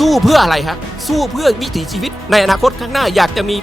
สู้เพื่ออะไรฮะ สู้เพื่อวิถีชีวิต ในอนาคตข้างหน้าอยากจะมี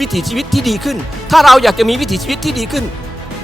วิถีชีวิตที่ดีขึ้น ถ้าเราอยากจะมีวิถีชีวิตที่ดีขึ้น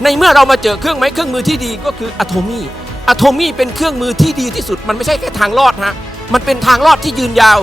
ในเมื่อเรามาเจอเครื่องไม้เครื่องมือที่ดีก็คืออะโทมี่อะโทมี่เป็นเครื่องมือที่ดีที่สุด มันไม่ใช่แค่ทางรอดฮะ มันเป็นทางรอดที่ยืนยาว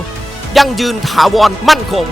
ยั่งยืนถาวรมั่นคง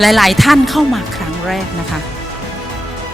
หลายๆ ท่านเข้ามาครั้งแรกนะคะ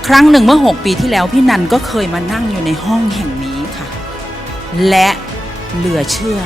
ครั้งหนึ่งเมื่อ 6 ปีที่แล้วพี่นันก็เคยมานั่งอยู่ในห้องแห่งนี้ และเหลือเชื่อ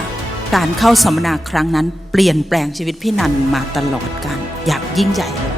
การเข้าสัมมนาครั้งนั้น เปลี่ยนแปลงชีวิตพี่นันมาตลอดการอย่างยิ่งใหญ่เลย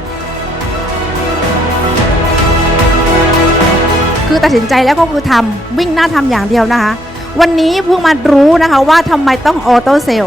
คือตัดสินใจแล้วก็คือทำวิ่งหน้าทำอย่างเดียวนะคะ วันนี้เพิ่งมารู้นะคะว่าทำไมต้องออโต้เซล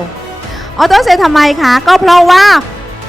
ออโต้เซลทำไมคะก็เพราะว่า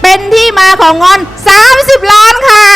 เป็นที่มาของเงิน30 ล้านค่ะ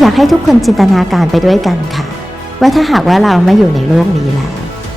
อยากให้ทุกคนจินตนาการไปด้วยกันค่ะ ว่าถ้าหากว่าเราไม่อยู่ในโลกนี้แล้ว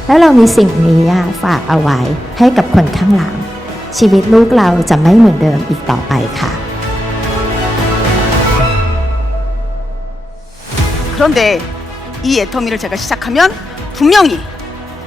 แล้วเรามีสิ่งนี้อะฝากเอาไว้ให้กับคนข้างหลัง ชีวิตลูกเราจะไม่เหมือนเดิมอีกต่อไปค่ะ 그런데 이 애터미를 제가 시작하면 분명히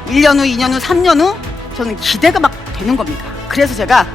1년 후, 2년 후, 3년 후 저는 기대가 막 되는 겁니다. 그래서 제가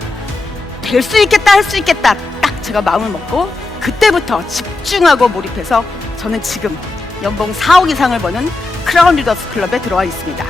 될 수 있겠다, 할 수 있겠다 딱 제가 마음을 먹고 그때부터 집중하고 몰입해서 저는 지금 연봉 4억 이상을 버는 크라운 리더스 클럽에 들어와 있습니다.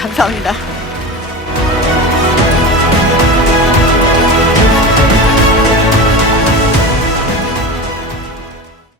감사합니다.